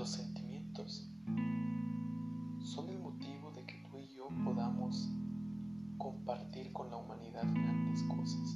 Los sentimientos son el motivo de que tú y yo podamos compartir con la humanidad grandes cosas.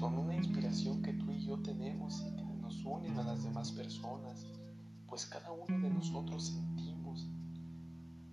Son una inspiración que tú y yo tenemos y que nos unen a las demás personas, pues cada uno de nosotros sentimos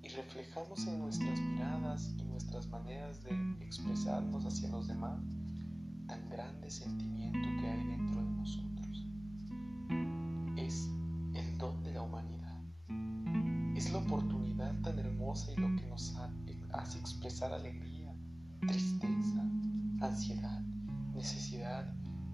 y reflejamos en nuestras miradas y nuestras maneras de expresarnos hacia los demás tan grande sentimiento que hay dentro oportunidad tan hermosa y lo que nos hace expresar alegría, tristeza, ansiedad, necesidad,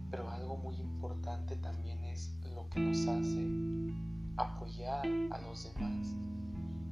pero algo muy importante también es lo que nos hace apoyar a los demás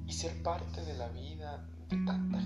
y ser parte de la vida de tanta